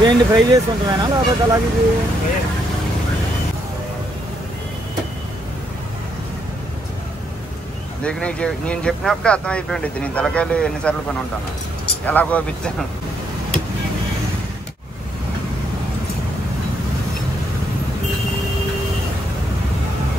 ఇదేంటి ఫ్రై చేసుకుంటామేనా లేకపోతే అలాగే ఇది? నీకు నీకు నేను చెప్పినప్పుడు అర్థమైపోయింది. నేను తలకాయలు ఎన్నిసార్లు కొని ఉంటాను ఎలా కోపించాను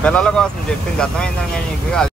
పిల్లల కోసం చెప్పింది అర్థమైందని నీకు?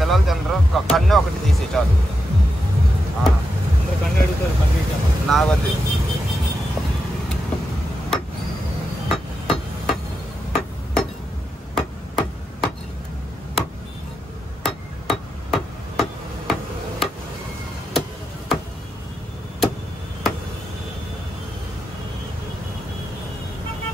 పిల్లలు తినరు. కన్ను ఒకటి తీసి చాలు. నా వద్దు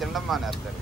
తినడం మానేస్తారు.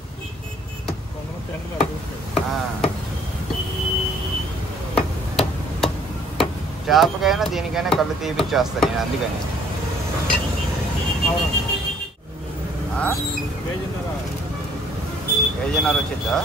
చేపకైనా దీనికైనా కళ్ళు తీపిచ్చేస్తాను నేను అందుకని? కేజీన్నర కేజీన్నర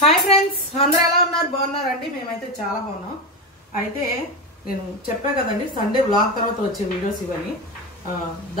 హాయ్ ఫ్రెండ్స్ అందరూ ఎలా ఉన్నారు? బాగున్నారండి? మేమైతే చాలా బాగున్నాం. అయితే నేను చెప్పా కదండి సండే వ్లాగ్ తర్వాత వచ్చే వీడియోస్ ఇవన్నీ.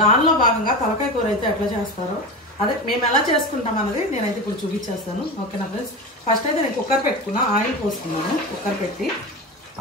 దానిలో భాగంగా తలకాయ కూర అయితే ఎట్లా చేస్తారో. అదే మేము ఎలా చేసుకుంటాం అన్నది నేనైతే ఇప్పుడు చూపించేస్తాను. ఓకేనా ఫ్రెండ్స్ ఫస్ట్ అయితే నేను కుక్కర్ పెట్టుకున్నా ఆయిల్ పోసుకున్నాను కుక్కర్ పెట్టి.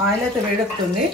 ఆయిల్ అయితే వేడెక్కుతుంది.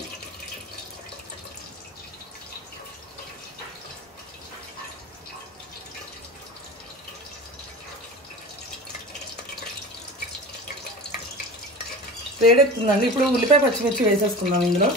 వేడెక్కుతుందండి ఇప్పుడు ఉల్లిపాయ పచ్చిమిర్చి వేసేసుకుందాం ఇందులో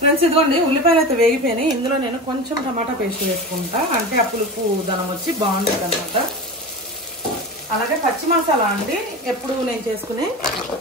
ఫ్రెండ్స్ ఇదిగోండి ఉల్లిపాయలు అయితే వేగిపోయినాయి. ఇందులో నేను కొంచెం టమాటా పేస్ట్ వేసుకుంటా. అంటే ఆ పులుపు దనం వచ్చి బాగుంటుంది అనమాట అలాగే పచ్చి మసాలా అండి. ఎప్పుడు నేను చేసుకునే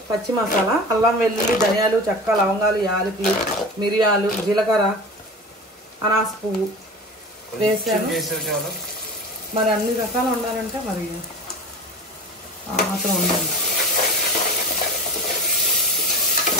పచ్చి మసాలా. అల్లం వెల్లుల్లి ధనియాలు చెక్క లవంగాలు యాలకులు మిరియాలు జీలకర్ర అనాస పువ్వు వేసాను. మరి అన్ని రకాలు ఉండాలంటే మరి మాత్రం ఉండాలి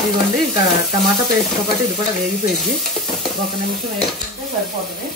ఇదిగోండి ఇంకా టమాటా పేస్ట్తో పాటు ఇది కూడా వేగిపోయింది. ఒక నిమిషం వేసుకుంటే సరిపోతుంది.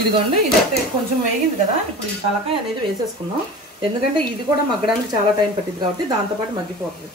ఇదిగోండి ఇదైతే కొంచెం వేగింది కదా ఇప్పుడు ఈ తలకాయ అనేది వేసేసుకుందాం. ఎందుకంటే ఇది కూడా మగ్గడానికి చాలా టైం పట్టింది కాబట్టి దాంతోపాటు మగ్గిపోతుంది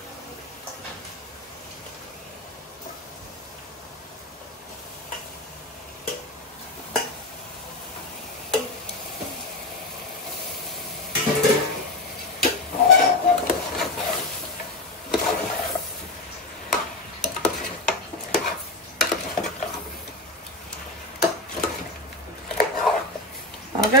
అలాగే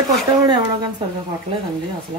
ఎవడో కానీ సరిగా కొట్టలేదండి అసలు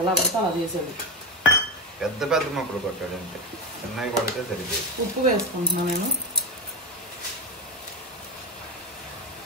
ఎలా పడితే అలా చేసేది. పెద్ద పెద్ద మొక్కలు కొట్టాడు అంతే. చిన్నవి కొడితే సరిపోయింది. ఉప్పు వేసుకుంటున్నాను నేను.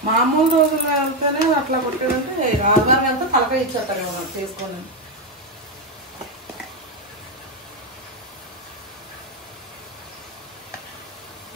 మామూలు రోజుల్లో వెళ్తేనే అట్లా కొట్టాడంటే ఆదివారం వెళ్తే తల తలకాయ ఇచ్చేస్తారేమో నాకు చేసుకొని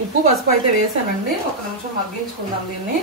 ఉప్పు పసుపు అయితే వేసానండి. ఒక నిమిషం మగ్గించుకుందాం దీన్ని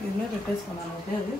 దీన్నే పెట్టేసుకున్నాను అయితే అది.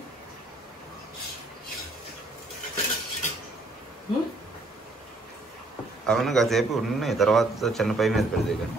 అవును కాసేపు ఉన్నాయి. తర్వాత చిన్న పై మీద పెడితే కానీ.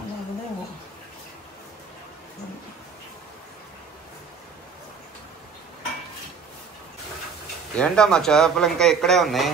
ఏంటమ్మా చేపలు ఇంకా ఇక్కడే ఉన్నాయి?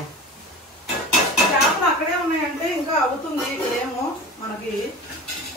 చేపలు అక్కడే ఉన్నాయంటే ఇంకా అవుతుంది. ఇక్కడేమో మనకి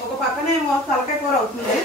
ఒక పక్కనేమో తలకాయ కూర అవుతుంది.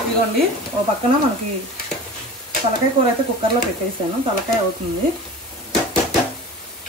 ఇదిగోండి ఒక పక్కన మనకి తలకాయ కూర అయితే కుక్కర్లో పెట్టేసాను తలకాయ అవుతుంది.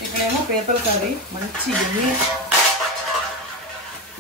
ఇక్కడేమో పీతల కర్రీ మంచి ఎమ్మి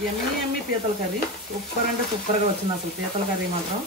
ఎమ్మి ఎమ్మి పీతల కర్రీ సూపర్ అంటే సూపర్గా వచ్చింది అసలు పీతల కర్రీ మాత్రం.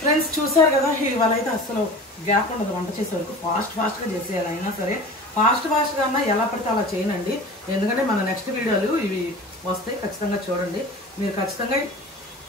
ఫ్రెండ్స్ చూసారు కదా ఇవాళ అయితే అసలు గ్యాప్ ఉండదు వంట చేసే వరకు. ఫాస్ట్ ఫాస్ట్గా చేసేయాలి అయినా సరే. ఫాస్ట్ ఫాస్ట్గా అన్నా ఎలా పడితే అలా చేయనండి ఎందుకంటే మన నెక్స్ట్ వీడియోలు ఇవి వస్తాయి ఖచ్చితంగా చూడండి. మీరు ఖచ్చితంగా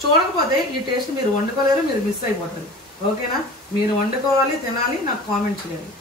చూడకపోతే ఈ టేస్ట్ మీరు వండుకోలేరు మీరు మిస్ అయిపోతారు. ఓకేనా? మీరు వండుకోవాలి తినాలి నాకు కామెంట్ చేయాలి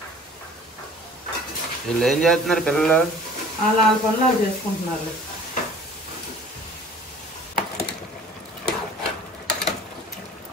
వీళ్ళు ఏం చేస్తున్నారు పిల్లలు? వాళ్ళ పనులు వాళ్ళు చేసుకుంటున్నారు.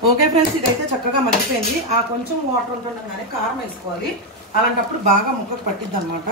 ఓకే ఫ్రెండ్స్ ఇదైతే చక్కగా మగ్గిపోయింది. ఆ కొంచెం వాటర్ ఉంటుండగానే కారం వేసుకోవాలి. అలాంటప్పుడు బాగా ముక్కకు పట్టిద్ది అనమాట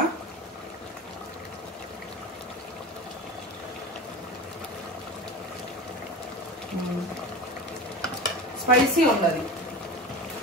స్పైసీ ఉండాలి.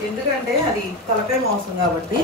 ఎందుకంటే అది తలకాయ మాంసం కాబట్టి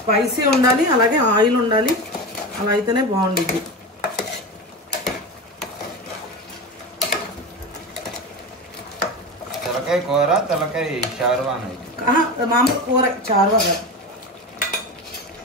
స్పైసీ ఉండాలి అలాగే ఆయిల్ ఉండాలి అలా అయితేనే బాగుండిద్ది. తలకాయ కూర తలకాయ ఆహా, మామూలు కూర చారువ కాదు.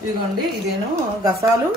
ఇదిగోండి ఇదేను గసాలు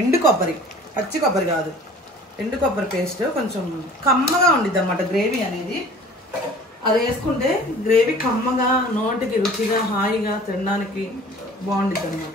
ఎండు కొబ్బరి పచ్చి కొబ్బరి కాదు. ఎండు కొబ్బరి పేస్ట్ కొంచెం కమ్మగా ఉండిద్ది అనమాట గ్రేవీ అనేది. అది వేసుకుంటే గ్రేవీ కమ్మగా నోటికి రుచిగా హాయిగా తినడానికి బాగుండిద్ది అనమాట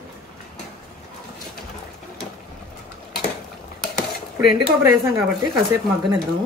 ఇప్పుడు ఎండు కొబ్బరి వేసాం కాబట్టి కాసేపు మగ్గనిద్దాము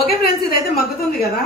ఓకే ఫ్రెండ్స్ ఇదైతే మగ్గుతుంది కదా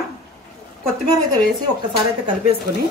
కొత్తిమీర అయితే వేసి ఒక్కసారి అయితే కలిపేసుకొని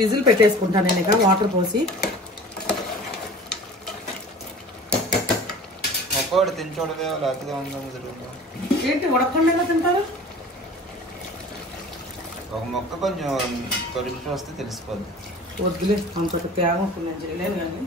విజిల్ పెట్టేసుకుంటాను నేను ఇక వాటర్ పోసి. ఏంటి ఉడకకుండా ఎలా తింటారు? ఒక మొక్క కొంచెం కొరికి వస్తే తెలిసిపోద్ది. వద్దులే అంత త్యాగం నేను చేయలేను కానీ.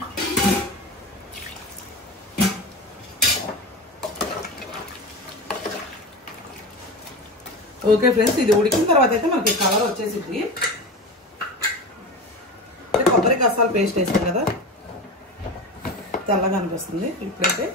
ఓకే ఫ్రెండ్స్ ఇది ఉడికిన తర్వాత అయితే మనకి కలర్ వచ్చేసింది కొబ్బరి కసాలు పేస్ట్ వేసాం కదా. తెల్లగా అనిపిస్తుంది. ఇప్పుడైతే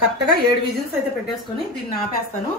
కరెక్ట్గా ఏడు విజిల్స్ అయితే పెట్టేసుకొని దీన్ని ఆపేస్తాను.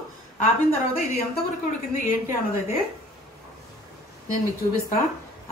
ఆపిన తర్వాత ఇది ఎంత వరకు ఉడికింది ఏంటి అన్నదైతే నేను మీకు చూపిస్తా.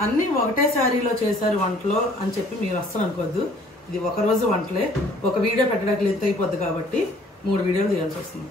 అన్ని ఒకటే శారీలో చేశారు వంటలో అని చెప్పి మీరు అస్సలు అనుకోవద్దు. ఇది ఒక రోజు వంటలే. ఒక వీడియో పెట్టడానికి లెంత్ అయిపోద్ది కాబట్టి మూడు వీడియోలు తీయాల్సి వస్తుంది.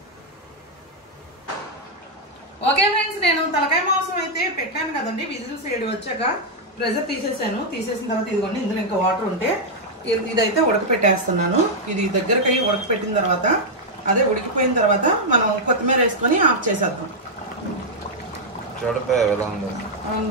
ఓకే ఫ్రెండ్స్ నేను తలకాయ మాంసం అయితే పెట్టాను కదండి. విజిల్స్ ఏడు వచ్చాక ప్రెజర్ తీసేసాను. తీసేసిన తర్వాత ఇదిగోండి ఇందులో ఇంకా వాటర్ ఉంటే ఇది- ఇదైతే ఉడకపెట్టేస్తున్నాను. ఇది దగ్గరకు అయ్యి ఉడకపెట్టిన తర్వాత అదే ఉడికిపోయిన తర్వాత మనం కొత్తిమీర వేసుకొని ఆఫ్ చేసేద్దాం.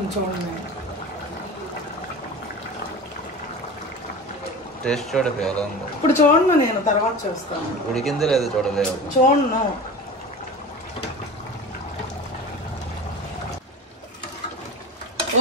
చూడండి. టేస్ట్ ఉందో. ఇప్పుడు చూడండి నేను తర్వాత చూస్తాను. ఉడికిందో లేదో చూడలేదు. చూడను.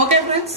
ఓకే ఫ్రెండ్స్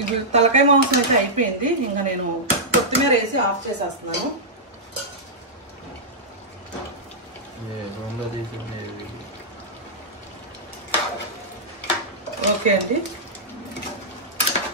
ఇప్పుడు తలకాయ మాంసం అయితే అయిపోయింది. ఇంకా నేను కొత్తిమీర వేసి ఆఫ్ చేసేస్తున్నాను. ఓకే అండి.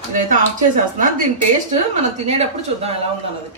ఇదైతే ఆఫ్ చేసేస్తున్నా. దీని టేస్ట్ మనం తినేటప్పుడు చూద్దాం ఎలా ఉందన్నది.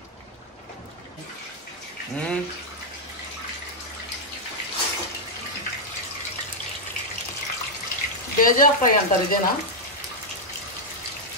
కేజీ ఫ్రై అంటారు ఇదేనా?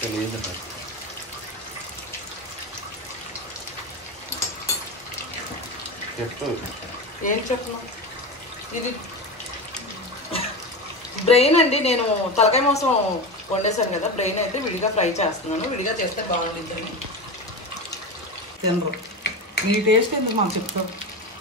తెలియదు నాకు చెప్పు ఏం చెప్పను ఇది బ్రెయిన్ అండి నేను తలకాయ మాంసం వండేసాను కదా బ్రెయిన్ అయితే విడిగా ఫ్రై చేస్తున్నాను. విడిగా చేస్తే బాగుంటుంది తినరు. నీ టేస్ట్ ఎందుకు మాకు చెప్తావు.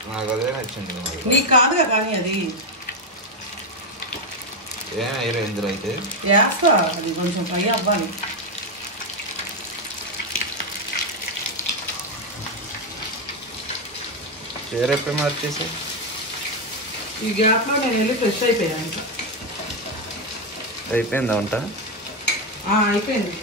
నాకు అదే నచ్చింది. నీకు కాదుగా కానీ అది. ఏం అయితే? వేస్తా. అది కొంచెం ఫ్రై అవ్వాలి. చీర ఎప్పుడు మార్చేసి ఈ గ్యాప్లో నేను వెళ్ళి ఫ్రెష్ అయిపోయాను ఇంకా. అయిపోయిందా వంట? ఆ, అయిపోయింది.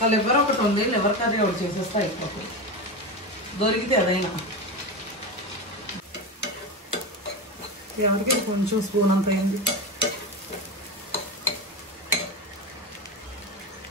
వాళ్ళు ఎవరో ఒకటి ఉంది లివర్ కర్రీ ఒకటి చేసేస్తే అయిపోతుంది. దొరికితే అదైనా ఎవరికి కొంచెం స్పూన్ అంత అయింది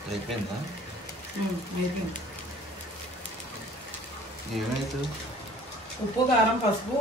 అయిపోయిందా? అయిపోయింది. ఏమైతుంది ఉప్పు కారం పసుపు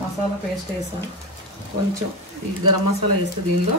మసాలా పేస్ట్ వేసాను. కొంచెం ఈ గరం మసాలా వేస్తే దీనిలో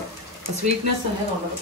స్వీట్నెస్ అనేది ఉండదు.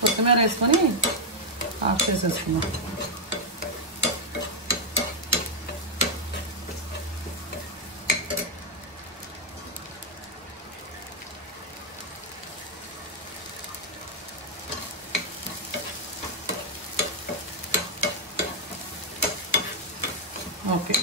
కొత్తిమీర వేసుకొని ఆఫ్ చేసేసుకున్నాం ఓకే.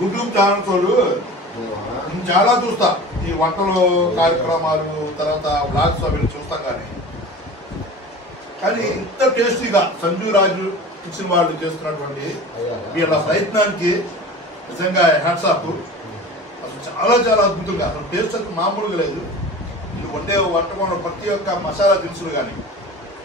యూట్యూబ్ ఛానల్స్ వాళ్ళు నేను చాలా చూస్తా. ఈ వంటలు కార్యక్రమాలు తర్వాత బ్లాగ్స్ అవి చూస్తాం కానీ కానీ ఇంత టేస్టీగా సంజు రాజు కిచెన్ వాళ్ళు చేస్తున్నటువంటి వీళ్ళ ప్రయత్నానికి నిజంగా హ్యాట్సాప్ అసలు చాలా చాలా అద్భుతంగా. అసలు టేస్ట్ అసలు మామూలుగా లేదు. వండే వంటకంలో ప్రతి ఒక్క మసాలా దినుసులు కానీ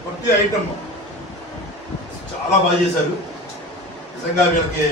ప్రతి ఐటమ్ చాలా బాగా చేశారు. నిజంగా వీళ్ళకి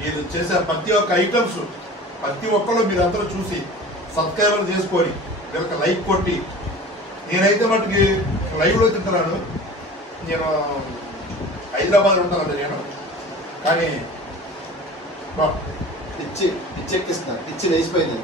మీరు చేసే ప్రతి ఒక్క ఐటమ్స్ ప్రతి ఒక్కళ్ళు మీరు అందరూ చూసి సబ్స్క్రైబర్ చేసుకొని వీళ్ళకి లైక్ కొట్టి నేనైతే మటుకి లైవ్లో తింటున్నాను. నేను హైదరాబాద్ ఉంటానండి నేను. కానీ పిచ్చి పిచ్చి ఎక్కిస్తున్నా పిచ్చి లేచిపోయింది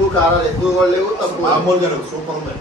ఉప్పు కారాలు ఎక్కువ కూడా లేవు తక్కువ. మామూలుగా లేవు, సూపర్ ఉంది.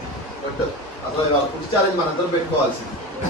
బట్ అసలు ఇవాళ ఫుడ్ ఛాలెంజ్ మనందరం పెట్టుకోవాల్సింది.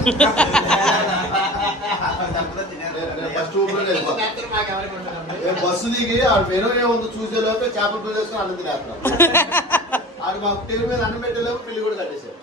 ఫస్ట్ బస్సు దిగి ఆ మెనూ ఏముందో చూసే లోపే చేపల చేసుకుని అన్నం తినేస్తున్నాం ఆడు మాకు టీవీ మీద అన్నం పెట్టే లోపు పిల్లి కూడా కట్టేశారు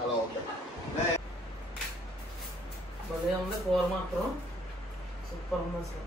అలా ఓకే. ఉంది కూర మాత్రం. సూపర్ ఉంది అసలు.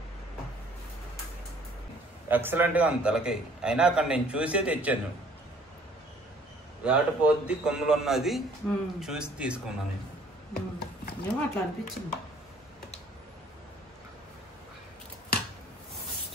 ఎక్సలెంట్గా ఉంది తలకాయ అయినా అక్కడ నేను చూసే తెచ్చాను. వేట పోద్ది కొమ్ములు ఉన్నది చూసి తీసుకున్నాను నేను. అట్లా అనిపించింది.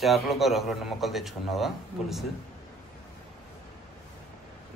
చేపల కూర ఒక రెండు ముక్కలు తెచ్చుకున్నావా? పులుసు.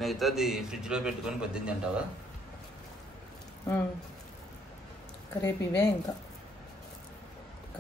మిగతాది ఫ్రిడ్జ్లో పెట్టుకొని పొద్దున్న తింటావా. రేపు ఇవే ఇంకా.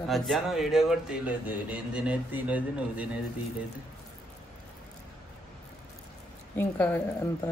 మధ్యాహ్నం వీడియో కూడా తీయలేదు. నేను తినేది తీయలేదు నువ్వు తినేది తీయలేదు. ఇంకా అంత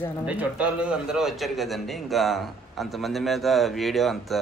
జనం అంటే చుట్టాలు అందరూ వచ్చారు కదండి. ఇంకా అంతమంది మీద వీడియో అంత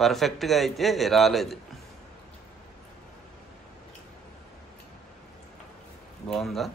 పర్ఫెక్ట్గా అయితే రాలేదు. బాగుందా?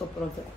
సూపర్ అవుతుంది